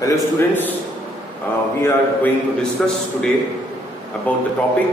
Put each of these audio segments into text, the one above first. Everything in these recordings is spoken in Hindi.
Hello students, uh, we are going to discuss today about the topic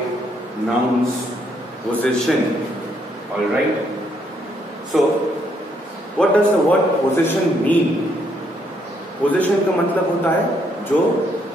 nouns possession. Alright. So, what does the word possession mean? Possession का मतलब होता है जो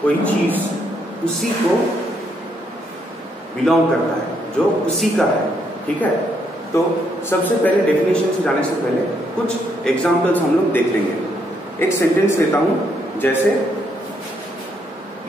कोई चीज़ उसी को बिलोंग करता है जो उसी का है ठीक है तो सबसे पहले डेफिनेशन से जाने से पहले कुछ एग्जाम्पल्स हम लोग देख लेंगे एक सेंटेंस लेता हूँ जैसे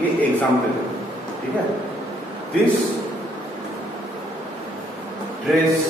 ये एग्ज़ाम्पल है, ठीक है? This dress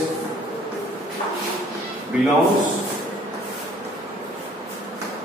belongs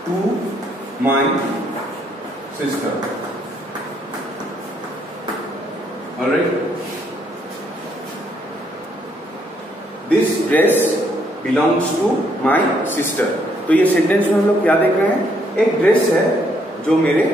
to my sister alright this dress belongs to my sister तो ये सेंटेंस में हम लोग क्या देख रहे हैं? एक ड्रेस है जो मेरे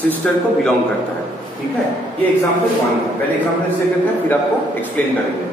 सिस्टर को बिलोंग करता है। ठीक है? ये एग्ज़ाम्पल वन है। पहले एग्ज़ाम्पल से करते हैं, फिर आपको एक्सप्लेन करेंगे।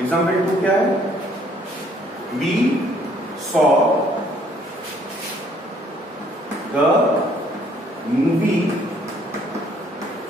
एग्ज़ाम्पल टू क्या है? We saw the movie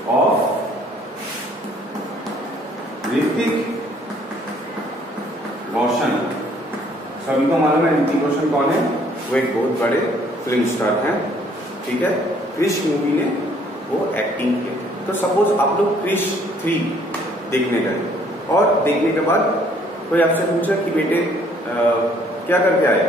of Hrithik Roshan सभी को मालूम है, ऋतिक रोशन कौन है? वो एक बहुत बड़े फ़िल्म स्टार हैं। ठीक है? क्रिश मूवी ने वो एक्टिंग की तो सपोज़ आप लोग क्रिश थ्री देखने गए और देखने के बाद कोई आपसे पूछा कि बेटे आ, क्या करके आए?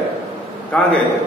कहाँ गए थे?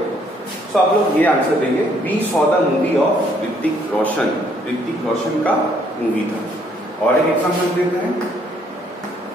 तो आप लोग ये आंसर देंगे we saw the movie of Hrithik Roshan Hrithik Roshan का मूवी था। और एक एग्ज़ाम्पल देते हैं।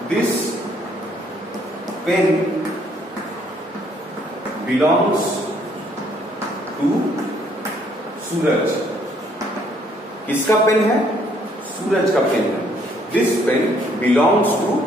This pen belongs to Suraj. किसका पेन है? सूरज का पेन है। This pen belongs to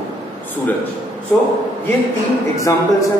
Suraj. So ये तीन एग्जाम्पल्स है।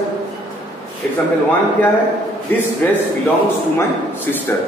एग्ज़ाम्पल वन क्या है? This dress belongs to my sister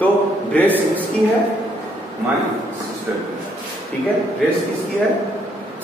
तो ड्रेस किसकी है? माई सिस्टर ठीक है? ड्रेस किसकी है?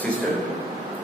Sister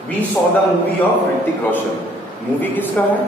we saw the movie of Hrithik Roshan movie किसका है?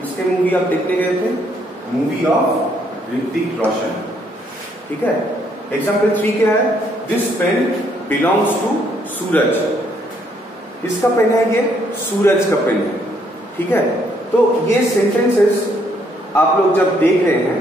किसके मूवी आप देखने गए थे? मूवी ऑफ़ ऋतिक रोशन ठीक है? एग्ज़ाम्पल थ्री क्या है? This pen belongs to Suraj किसका पेन है ये? सूरज का पेन है ठीक है? तो ये सेंटेंसेस आप लोग जब देख रहे हैं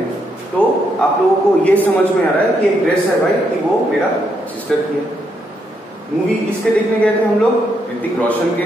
तो आप लोगों को ये समझ में आ रहा है कि एक ड्रेस है भाई कि वो मेरा सिस्टर की है। मूवी किसके देखने गए थे हम लोग? ऋतिक रोशन के।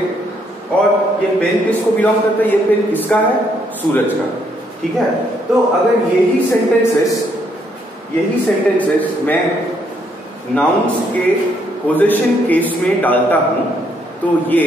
और ये पेन किसको बिलोंग करता है? ये पेन किसका है? सूरज का। ठीक है? तो अगर यही सेंटेंसेस यही सेंटेंसेस मैं नाउन्स के पोजिशन केस में डालता हूँ तो ये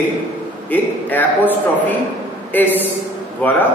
एक एपोस्ट्रॉफी एस द्वारा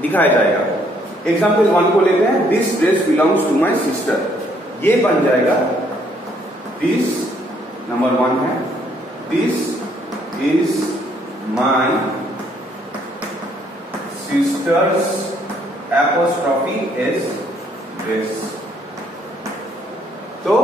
दिखाया जाएगा। एग्ज़ाम्पल वन को लेते हैं। This dress belongs to my sister ये बन जाएगा। दिस नंबर वन है। This is my sister's apostrophe S dress तो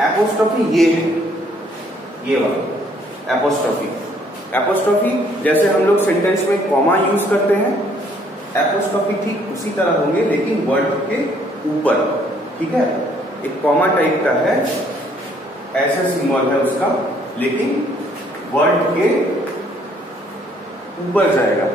एपोस्ट्रॉफी ये है। ये वाला। एपोस्ट्रॉफी एपोस्ट्रॉफी जैसे हम लोग सेंटेंस में कॉमा यूज़ करते हैं एपोस्ट्रॉफी ठीक उसी तरह होंगे, लेकिन वर्ड के ऊपर। ठीक है? एक कॉमा टाइप का है, ऐसा सिंबल है उसका, लेकिन वर्ड के ऊपर जाएगा।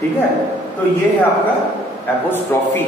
ठीक है? तो ये है आपका एपोस्ट्रॉफी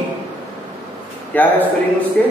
क्या है स्पेलिंग उसके?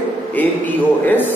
A P O S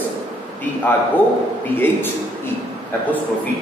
T R O P H E apostrophe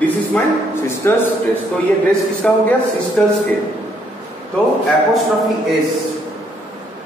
this is my sister's dress तो ये ड्रेस किसका हो गया? सिस्टर्स के. तो एपोस्ट्रॉफी एस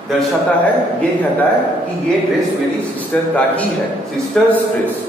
दर्शाता है, ये कहता है कि ये ड्रेस मेरी सिस्टर का ही है. Sister's dress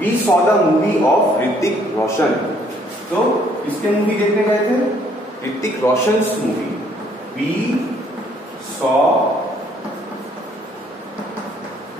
we saw the movie of Hrithik Roshan तो किसके मूवी देखने गए थे? Hrithik Roshan movie we saw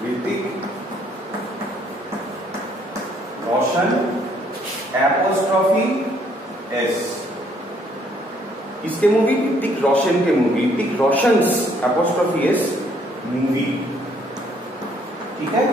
Hrithik Roshan apostrophe S किसके मूवी ऋतिक रोशन के movie Hrithik Roshan apostrophe S movie ठीक है?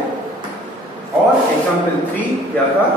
और एग्ज़ाम्पल थ्री क्या था?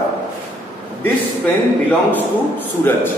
This pen belongs to Suraj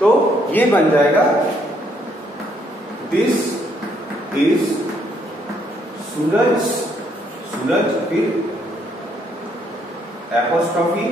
तो ये बन जाएगा दिस इज़ सूरज सूरज फिर एपोस्ट्रॉफी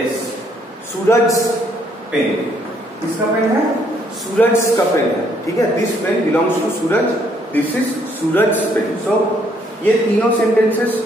एस सूरज पेन किसका पेन है? सूरज का पेन है। ठीक है? This pen belongs to Suraj this is Suraj pen so ये तीनों सेंटेंसेस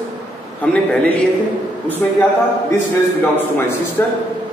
हमने पहले लिए थे। उसमें क्या था? This dress belongs to my sister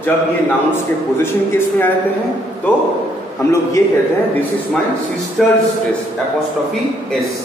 जब ये नाउन्स के पोजिशन केस में आते हैं तो हम लोग ये कहते हैं this is my sister's dress apostrophe S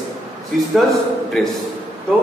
sister's dress तो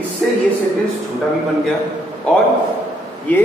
इससे ये सेंटेंस छोटा भी बन गया। और ये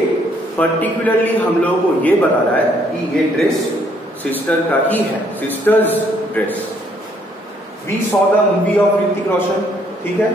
पर्टिकुलरली हम लोगों को ये बता रहा है कि ये ड्रेस सिस्टर का ही है sister's dress we saw the movie of Hrithik Roshan ठीक है?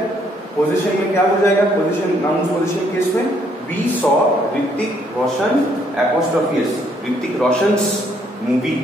पोजिशन में क्या हो जाएगा? पोजिशन नाउन पोजिशन केस में we saw Hrithik Roshan apostrophe s Hrithik Roshan movie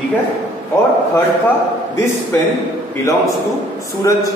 ठीक है? और थर्ड था this pen belongs to Suraj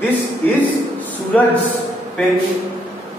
this is Suraj pen,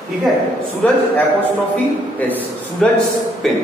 ठीक है? Suraj apostrophe S Suraj pen.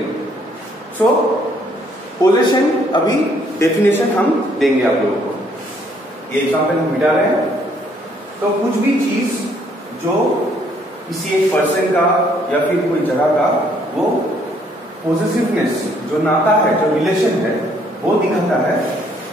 So possession अभी डेफिनेशन हम देंगे आप लोगों को। ये एग्ज़ाम्पल हम मिटा रहे हैं। तो कुछ भी चीज़ जो किसी एक पर्सन का या फिर कोई जगह का, वो पॉजिटिवनेस जो नाता है, जो रिलेशन है, वो दिखाता है।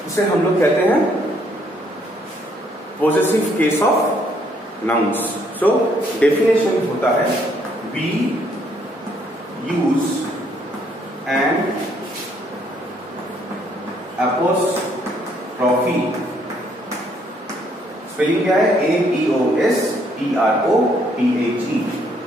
उसे हम लोग कहते हैं possessive case of nouns so definition होता है we use and apostrophe spelling क्या है? A T O S T R O T A G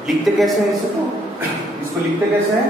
लिखते कैसे हैं इसको? इसको लिखते कैसे हैं?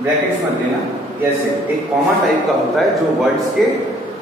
ब्रैकेट्स मत देना। ऐसे एक कॉमा टाइप का होता है जो वर्ड्स के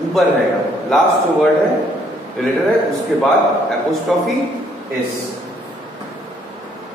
ऊपर रहेगा। लास्ट जो वर्ड है जो लेटर है, उसके बाद एपोस्ट्रॉफी एस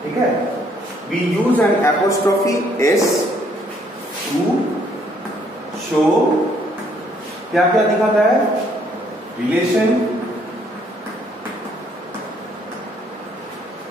ठीक है? We use an apostrophe S to show क्या क्या दिखाता है? रिलेशन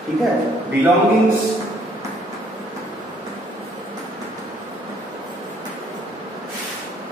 ठीक है? बिलोंगिंग्स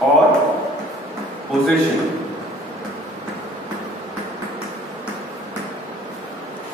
और पोजिशन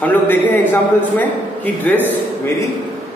हम लोग देखे एग्जाम्पल्स में कि ड्रेस मेरी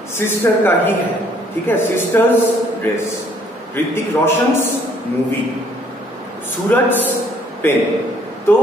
सिस्टर का ही है, ठीक है? Sister's dress Hrithik Roshan movie Suraj pen तो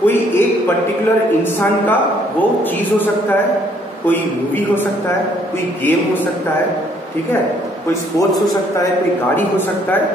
कोई एक पर्टिकुलर इंसान का वो चीज़ हो सकता है, कोई मूवी हो सकता है, कोई गेम हो सकता है, ठीक है? कोई स्पोर्ट्स हो सकता है, कोई गाड़ी हो सकता है।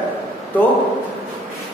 तो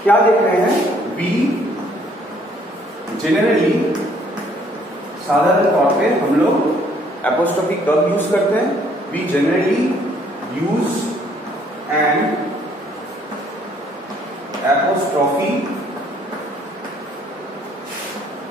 क्या देख रहे हैं? वी जेनरली साधारण तौर पे हम लोग एपोस्ट्रॉफी कब यूज़ करते हैं? We generally use and apostrophe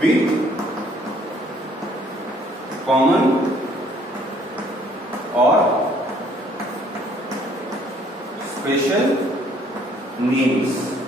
with common और स्पेशल नेम्स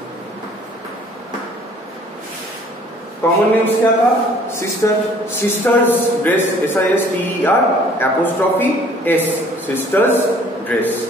कॉमन नेम्स क्या था? Sister sister's dress S I S T R apostrophe S sister's dress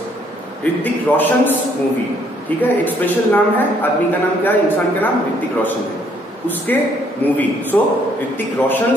Hrithik Roshan movie ठीक है? एक स्पेशल नाम है। आदमी का नाम क्या है? इंसान का नाम ऋतिक रोशन है। उसके movie so Hrithik Roshan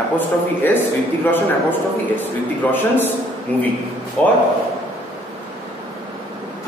apostrophe S Hrithik Roshan apostrophe S Hrithik Roshan movie और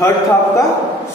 थर्ड था आपका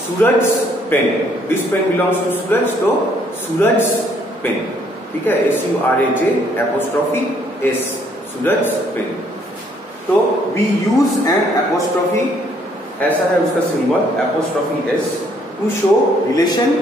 Suraj pen this pen belongs to Suraj तो सूरज पेन ठीक है? S U R A J apostrophe S Suraj pen तो वी यूज़ एन एपोस्ट्रॉफी ऐसा है उसका symbol apostrophe S to show relation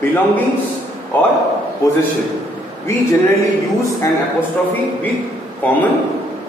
belongings और possession we generally use an apostrophe with common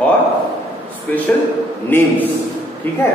और स्पेशल नेम्स ठीक है?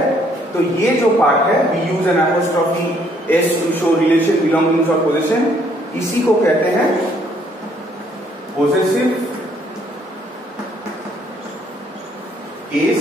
तो ये जो पार्ट है we use an apostrophe S to show relation belongings और पोजिशन इसी को कहते हैं पोजेसिव केस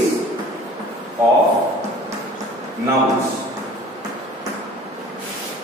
ऑफ़ नाउन्स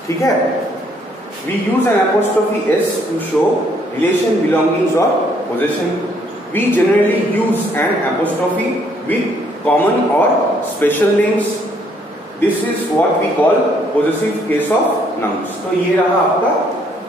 ठीक है? We use an apostrophe S to show relation belongings और possession we generally use an apostrophe with common और special names this is what we call possessive case of nouns तो ये रहा आपका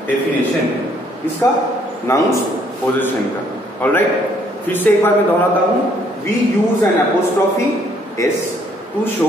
डेफिनेशन इसका नाउंस पोजिशन का। ऑल राइट फिर से एक बार मैं दोहराता हूँ। We use an apostrophe S to show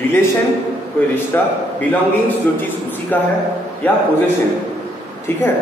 relation कोई रिश्ता बिलोंगिंग्स जो चीज़ उसी का है, या पोजेशन ठीक है?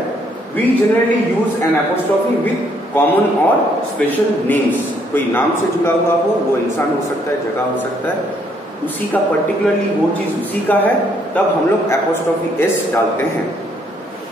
We generally use an apostrophe with common और स्पेशल नेम्स कोई नाम से जुड़ा हुआ हो, वो इंसान हो सकता है, जगह हो सकता है। उसी का पर्टिकुलरली वो चीज़ उसी का है, तब हम लोग एपोस्ट्रॉफी एस डालते हैं।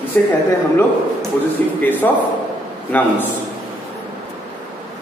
इसे कहते हैं हम लोग पोजिटिव केस ऑफ़ नाउन्स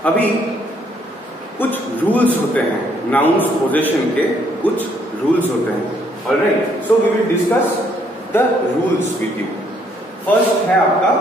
अभी कुछ रूल्स होते हैं नाउन्स पोजिशन के कुछ रूल्स होते हैं। All right so we will discuss the rules with you first है आपका,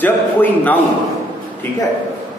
जब कोई नाउन ठीक है?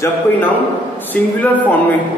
जब कोई नाउन सिंगुलर फॉर्म में हो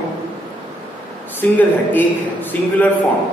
सिंगल है, एक है सिंगुलर फॉर्म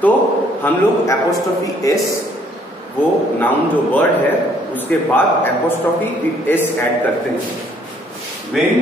तो हम लोग एपोस्ट्रॉफी एस वो नाउन जो वर्ड है, उसके बाद एपोस्ट्रॉफी एस ऐड करते हैं। When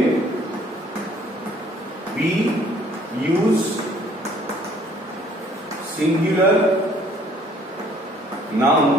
we use singular noun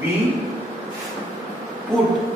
we put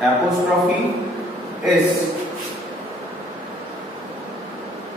apostrophe s,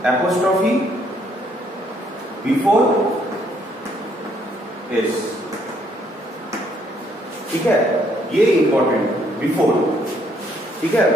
apostrophe before s ठीक है? ये इंपॉर्टेंट बिफोर ठीक है?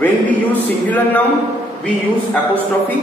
When we use singular noun we use apostrophe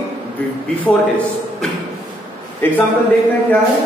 before S example देख रहे हैं क्या है?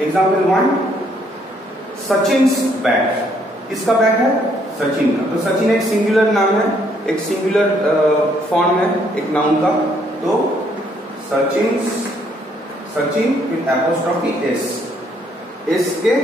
एग्ज़ाम्पल वन सचिन बैग किसका बैग है? सचिन का. तो सचिन एक सिंगुलर नाम है, एक सिंगुलर फॉर्म है, एक नाउन का. तो Sachin Sachin with apostrophe S S के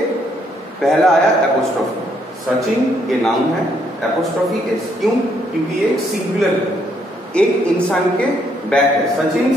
पहला आया एपोस्ट्रॉफी सचिन ये नाम है एपोस्ट्रॉफी एस क्यों? क्योंकि ये सिंगुलर है। एक इंसान के बैक है। सचिन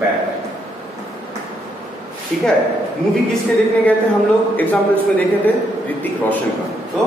बैक ठीक है? मूवी किसके देखने गए थे हम लोग? एग्जाम्पल्स में देखे थे? ऋतिक रोशन का। तो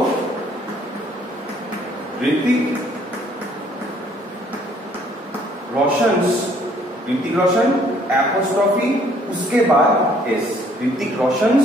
ऋतिक रोशन ऋतिक रोशन एपोस्ट्रॉफी उसके बाद S Hrithik Roshan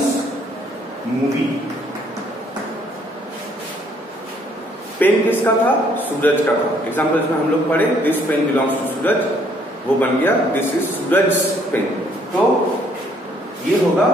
movie. Pen किसका था? सूरज का था। एग्ज़ाम्पल में हम लोग पढ़े this pen belongs to Suraj, वो बन गया दिस इज़ सूरज पेन तो ये होगा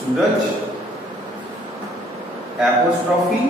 सूरज एपोस्ट्रॉफी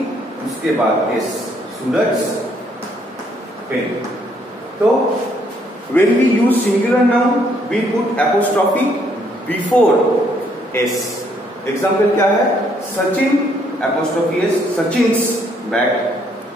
उसके बाद एस सूरज पेन तो when we use singular noun, we put apostrophe before s example क्या है? Sachin apostrophe S Sachin's bag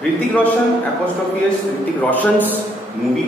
Hrithik Roshan apostrophe Hrithik Roshan movie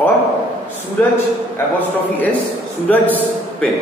और Suraj apostrophe S Suraj pen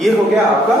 ये हो गया आपका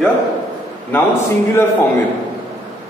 जब नाउन सिंगुलर फॉर्म में.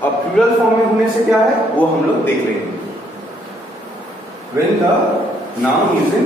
अब प्लूरल फॉर्म में होने से क्या है? वो हम लोग देख रहे हैं. When the noun is in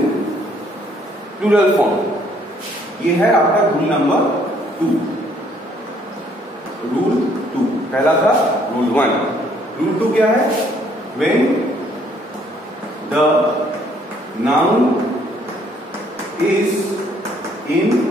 plural form ये है आपका रूल नंबर टू पहला था रूल वन रूल टू क्या है? When the noun is in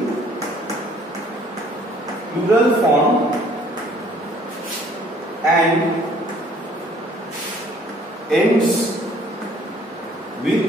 plural form and ends with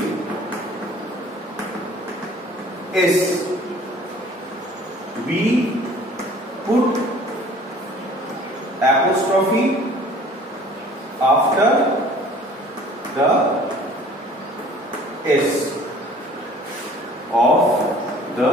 s we put apostrophe after the s of the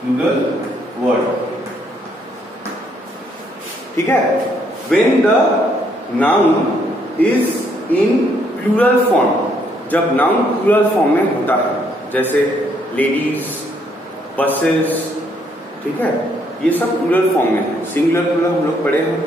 plural word ठीक है when the noun is in plural form जब नाउन प्लूरल फॉर्म में होता है, जैसे लेडीज़ बसेस ठीक है? ये सब प्लूरल फॉर्म में है। सिंगुलर प्लूरल हम लोग पढ़े हैं।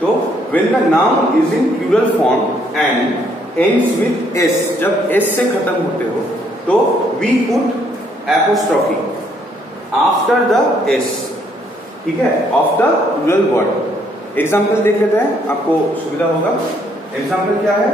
तो when the noun is in plural form and ends with S जब एस से खत्म होते हो तो we put apostrophe after the S ठीक है? Of the plural word example देख लेते हैं, आपको सुविधा होगा। एग्ज़ाम्पल क्या है?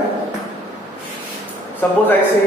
सपोज़ ऐसे,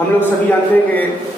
हम लोग सभी जानते हैं कि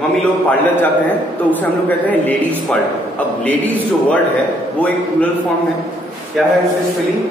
मम्मी लोग पार्लर जाते हैं तो उसे हम लोग कहते हैं लेडीज़ पार्लर अब लेडीज़ जो वर्ड है, वो एक प्लूरल फॉर्म है। क्या है उसकी spelling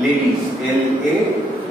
ladies L A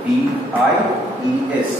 D I E S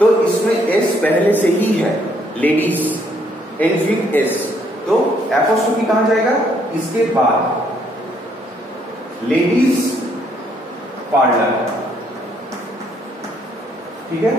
तो इसमें एस पहले से ही है लेडीज़ एंड विथ एस तो एपोस्ट्रोफी कहा जाएगा? इसके बाद। Ladies parlour. ठीक है?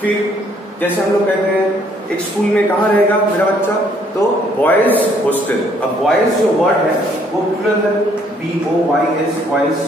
फिर जैसे हम लोग कहते हैं, एक स्कूल में कहा रहेगा मेरा बच्चा? तो बॉयज़ हॉस्टल अब बॉयज़ जो वर्ड है, वो प्लूरल है B O Y S boys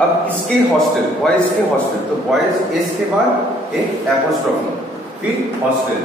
अब इसके हॉस्टल बॉयज़ के हॉस्टल तो बॉयज़ एस के बाद एक एपोस्ट्रॉफी फिर हॉस्टल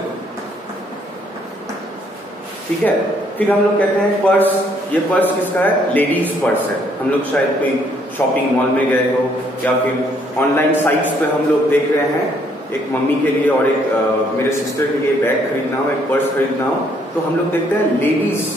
ठीक है? फिर हम लोग कहते हैं पर्स। ये पर्स किसका है? लेडीज़ पर्स है। हम लोग शायद कोई शॉपिंग मॉल में गए हो या फिर ऑनलाइन साइट्स पे हम लोग देख रहे हैं। एक मम्मी के लिए और एक आ, मेरे सिस्टर के लिए बैग खरीदना हो एक पर्स खरीदना हो तो हम लोग देखते हैं लेडीज़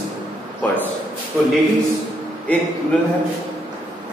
पर्स। तो लेडीज़ एक प्लूरल है।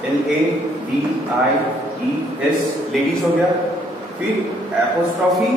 L A D I E S ladies हो गया। फिर एपोस्ट्रॉफी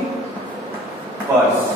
पर्स।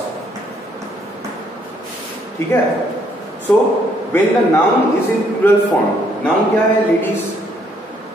ठीक है? So when the noun is in plural form noun क्या है ladies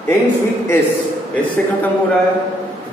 ends with S S से खत्म हो रहा है।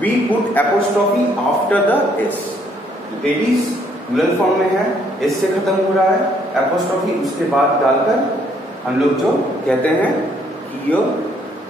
We put apostrophe after the S ladies plural form में है। एस से खत्म हो रहा है। एपोस्ट्रॉफी उसके बाद डालकर हम लोग जो कहते हैं कि ये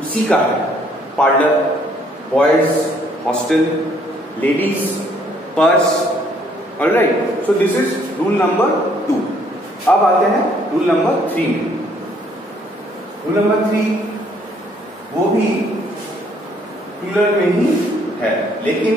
उसी का है। Parlour boys hostel ladies purse all right so this is rule number two अब आते हैं रूल नंबर थ्री में। रूल नंबर थ्री वो भी प्लूरल में ही है, लेकिन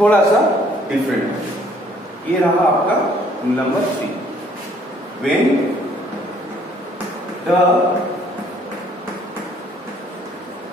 थोड़ा सा डिफरेंट है। ये रहा आपका rule number three when the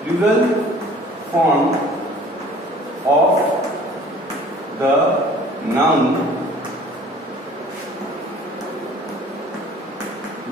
plural form of the noun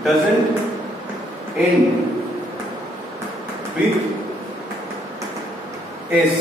doesn't end with s.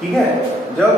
ठीक है? जब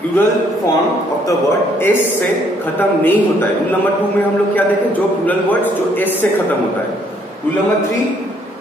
plural form of the word S से खत्म नहीं होता है। रूल नंबर टू में हम लोग क्या देखें? जो प्लूरल वर्ड जो एस से खत्म होता है। Rule number three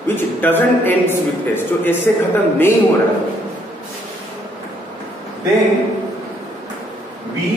which doesn't end with S जो एस से खत्म नहीं हो रहा है। Then we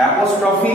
apostrophe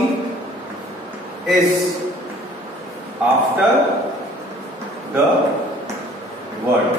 s after the word.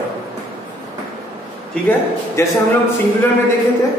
ठीक है? जैसे हम लोग सिंगुलर में देखे थे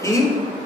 कि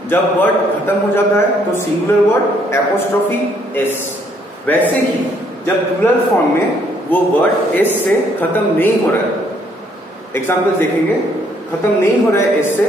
जब वर्ड खत्म हो जाता है तो सिंगुलर वर्ड एपोस्ट्रॉफी एस वैसे ही जब प्लूरल फॉर्म में वो वर्ड एस से खत्म नहीं हो रहा है। एग्ज़ाम्पल देखेंगे। खत्म नहीं हो रहा है एस से,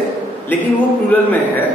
लेकिन वो प्लूरल में है।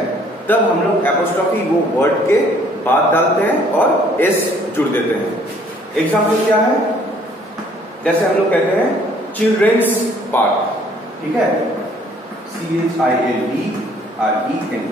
तब हम लोग एपोस्ट्रॉफी वो वर्ड के बाद डालते हैं और एस जुड़ देते हैं। एग्ज़ाम्पल क्या है? जैसे हम लोग कहते हैं चिल्ड्रेंस पार्क ठीक है? C H I L D R E N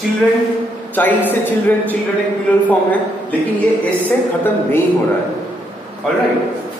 children child से चिल्ड्रेन चिल्ड्रेन एक प्लूरल फॉर्म है, लेकिन ये एस से खत्म नहीं हो रहा है। All right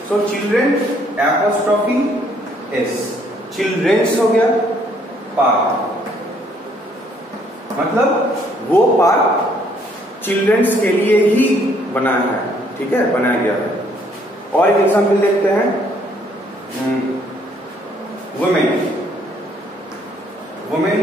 so children apostrophe S children's हो गया पार्क मतलब वो पार्क चिल्ड्रंस के लिए ही बना है, ठीक है? बनाया गया है। और एक एग्ज़ाम्पल देखते हैं। वुमेन वुमेन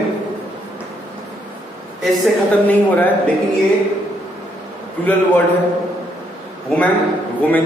एस से खत्म नहीं हो रहा है, लेकिन ये प्लूरल वर्ड है। वुमेन वुमेन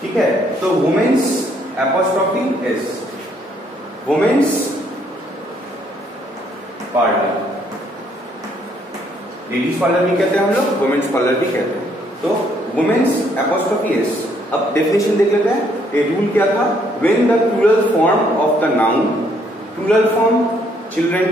ठीक है? तो women's apostrophe S women's parlour ladies parlour भी कहते हैं हम लोग वुमेन्स पार्लर भी कहते हैं। तो वुमेन्स एपोस्ट्रॉफी एस अब डेफिनेशन देख लेते हैं। ये रूल क्या था? When the plural form of the noun plural form children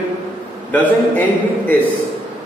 doesn't end S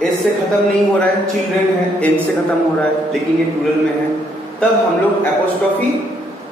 S से खत्म नहीं हो रहा है चिल्ड्रेन है एन से खत्म हो रहा है, लेकिन ये प्लूरल में है। तब हम लोग एपोस्ट्रॉफी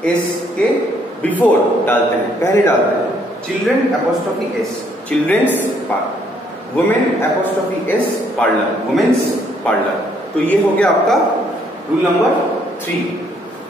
एस के बिफोर डालते हैं, पहले डालते हैं। Children apostrophe S children's part women apostrophe S parlour women's parlour तो ये हो गया आपका रूल नंबर थ्री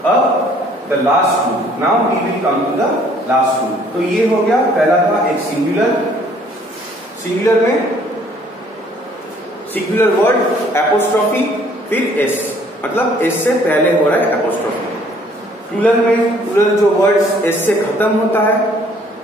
अब the last rule now we will come to the last rule तो ये हो गया पहला था एक सिंगुलर सिंगुलर में सिंगुलर वर्ड एपोस्ट्रॉफी फिर एस मतलब एस से पहले हो रहा है एपोस्ट्रॉफी प्लूरल में प्लूरल जो वर्ड्स एस से खत्म होता है,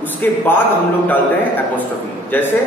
उसके बाद हम लोग डालते हैं एपोस्ट्रॉफी जैसे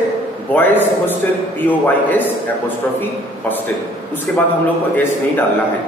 boys hostel P O Y S apostrophe hostel उसके बाद हम लोग को एस नहीं डालना है।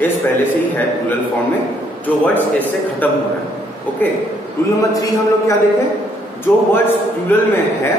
एस पहले से ही है प्लूरल फॉर्म में, जो वर्ड्स एस से खत्म हो रहा है। ओके रूल नंबर थ्री हम लोग क्या देखें? जो वर्ड्स प्लूरल में है,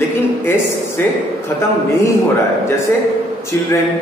लेकिन एस से खत्म नहीं हो रहा है, जैसे चिल्ड्रेन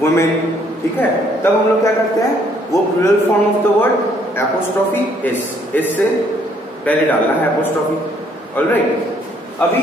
वुमेन ठीक है? तब हम लोग क्या करते हैं? वो plural form of the word apostrophe S S से पहले डालना है एपोस्ट्रॉफी ऑलराइट अभी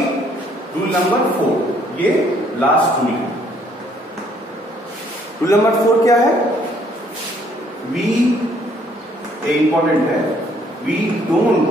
रूल नंबर फोर ये लास्ट रूल है रूल नंबर फोर क्या है? वी इंपॉर्टेंट है we don't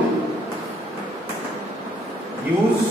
use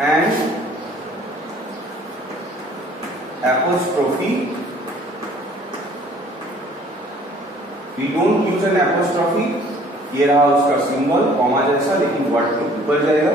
and apostrophe. We don't use an apostrophe ये रहा उसका सिंबल कॉमा जैसा, लेकिन वर्ड के ऊपर जाएगा.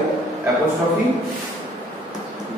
एपोस्ट्रॉफी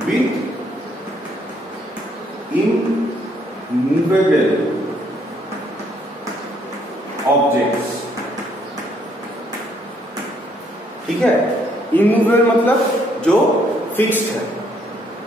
विथ इनमूवेबल ऑब्जेक्ट्स ठीक है? इमूवेबल मतलब जो फिक्स्ड है।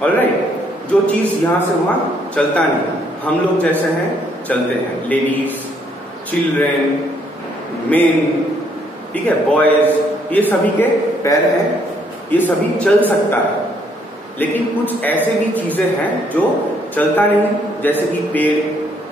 ऑलराइट जो चीज़ यहाँ से वहाँ चलता नहीं हम लोग जैसे हैं, चलते हैं। लेडीज़ चिल्ड्रेन मेन ठीक है? बॉयज़ ये सभी के पैर हैं। ये सभी चल सकता है। लेकिन कुछ ऐसे भी चीज़ें हैं जो चलता नहीं जैसे कि पेड़,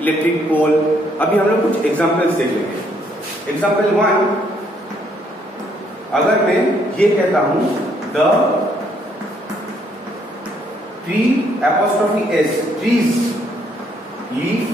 इलेक्ट्रिक पोल। अभी हम लोग कुछ एग्जाम्पल्स देख लेंगे। एग्ज़ाम्पल वन अगर मैं ये कहता हूँ the tree apostrophe S tree's leaf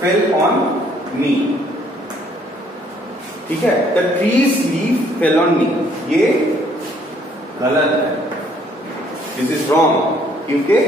fell on me ठीक है? The tree's leaf fell on me ये गलत है। दिस इज़ रॉन्ग क्योंकि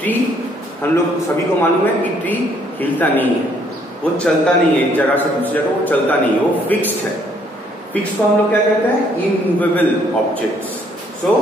ट्री हम लोग सभी को मालूम है कि ट्री हिलता नहीं है। वो चलता नहीं है, एक जगह से दूसरी जगह वो चलता नहीं है, वो फिक्स्ड है। फिक्स को हम लोग क्या कहते हैं? इमूवेबल ऑब्जेक्ट्स सो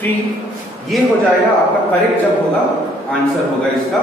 ट्री ये हो जाएगा आपका करेक्ट जब होगा आंसर होगा इसका।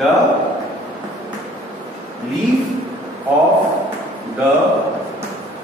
The leaf of the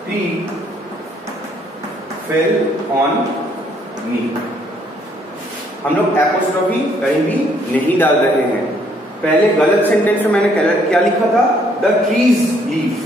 tree fell on me हम लोग एपोस्ट्रॉफी कहीं भी नहीं डाल रहे हैं। पहले गलत सेंटेंस में मैंने क्या लिखा था? The tree's leaf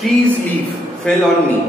tree's leave fell on me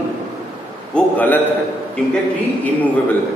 वो गलत है, क्योंकि ट्री इमूवेबल है।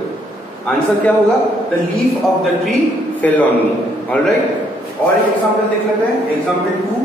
आंसर क्या होगा? The leave of the tree fell on me all right और एक एग्ज़ाम्पल देख लेते हैं। एग्ज़ाम्पल टू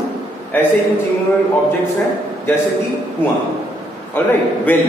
ऐसे कुछ इमूवेबल ऑब्जेक्ट्स हैं, जैसे कि कुआँ। ऑल राइट वेल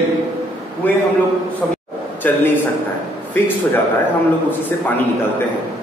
कुएँ हम लोग सब चल नहीं सकता है। फिक्स हो जाता है, हम लोग उसी से पानी निकालते हैं।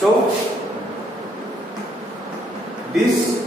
So this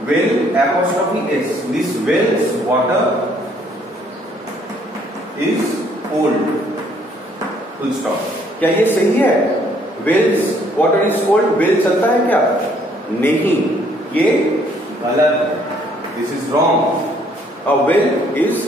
well apostrophe s, this well's water is cold. Full stop. क्या ये सही है? Well's water is cold well चलता है क्या? नहीं. ये गलत this is wrong a well is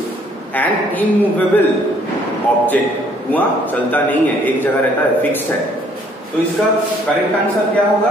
an immovable object कुआँ चलता नहीं है, एक जगह रहता है फिक्स है। तो इसका करेक्ट आंसर क्या होगा?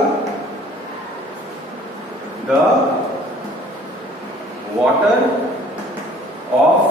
The water of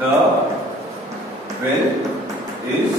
the well is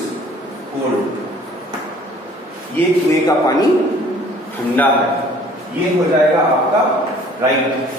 cold. ये कुएँ का पानी ठंडा है। ये हो जाएगा आपका right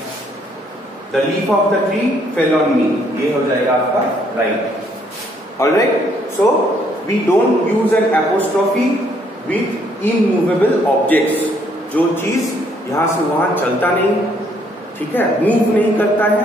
the leaf of the tree fell on me ये हो जाएगा आपका right all right so we don't use an apostrophe with immovable objects जो चीज़ यहाँ से वहाँ चलता नहीं, ठीक है? मूव नहीं करता है।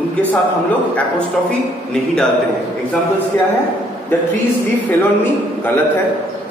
उनके साथ हम लोग एपोस्ट्रॉफी नहीं डालते हैं। एग्जाम्पल्स क्या है? The tree's leaf fell on me गलत है।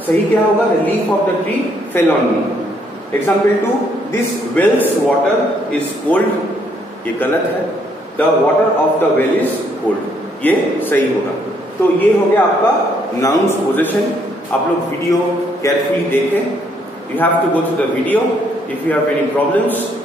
सही क्या होगा? The leaf of the tree fell on me example two this well's water is cold ये गलत है। The water of the well is cold ये सही होगा। तो ये हो गया आपका नाउन्स पोजिशन आप लोग वीडियो केयरफुली देखें। You have to go to the video if you have any problems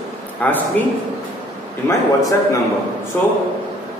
ask me in my WhatsApp number so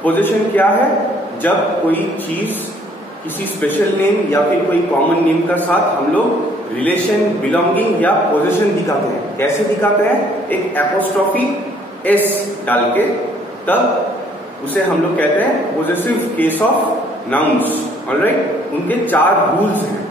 position क्या है? जब कोई चीज़, किसी स्पेशल नेम या फिर कोई कॉमन नेम का साथ हम लोग रिलेशन बिलोंगिंग या पोजिशन दिखाते हैं। कैसे दिखाते हैं? एक एपोस्ट्रॉफी एस डाल के, तब उसे हम लोग कहते हैं possessive case of nouns all right उनके चार रूल्स हैं।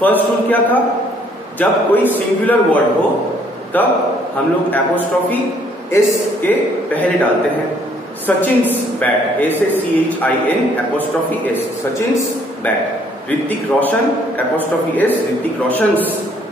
फ़र्स्ट रूल क्या था? जब कोई सिंगुलर वर्ड हो, तब हम लोग एपोस्ट्रॉफी एस के पहले डालते हैं। सचिन्स बैट ए से C H I N apostrophe S Sachin's bat Hrithik Roshan apostrophe S Hrithik Roshan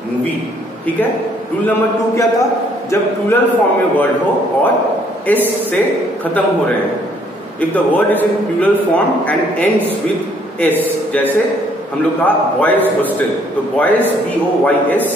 movie ठीक है? रूल नंबर टू क्या था? जब प्लूरल फॉर्म में वर्ड हो और एस से खत्म हो रहे हैं। If the word is in plural form and ends with S जैसे हम लोग कहा बॉयज़ हॉस्टल तो boys B O Y S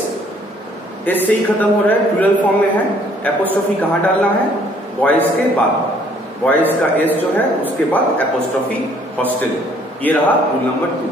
S से ही खत्म हो रहा है प्लूरल फॉर्म में है एपोस्ट्रॉफी कहाँ डालना है? बॉयज़ के बाद। बॉयज़ का एस जो है, उसके बाद एपोस्ट्रॉफी हॉस्टल ये रहा rule number two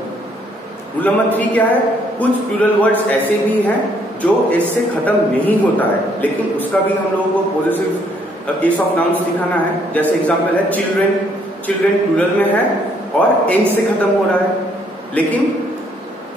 rule number three क्या है? कुछ प्लूरल वर्ड्स ऐसे भी हैं जो एस से खत्म नहीं होता है, लेकिन उसका भी हम लोगों को पॉजिटिव केस ऑफ़ नाउन्स दिखाना है। जैसे एग्ज़ाम्पल है चिल्ड्रेन चिल्ड्रेन प्लूरल में है और एन से खत्म हो रहा है। लेकिन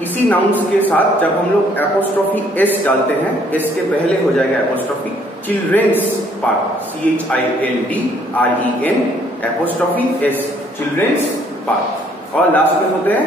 इसी नाउंस के साथ जब हम लोग एपोस्ट्रॉफी एस डालते हैं एस के पहले हो जाएगा apostrophe children's part C H I L D R E N apostrophe S children's part और लास्ट में होते हैं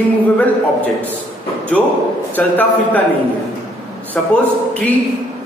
इमूवेबल ऑब्जेक्ट्स जो चलता फिरता नहीं है। सपोज़ ट्री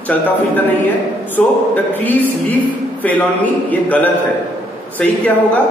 चलता फिरता नहीं है so the trees leave fell on me ये गलत है। सही क्या होगा?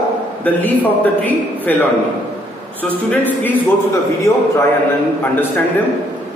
The leave of the tree fell on me so students please go to the video try and understand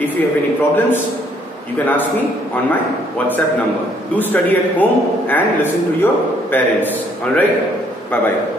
if you have any problem you can ask me on my WhatsApp number do study at home and listen to your parents all right bye bye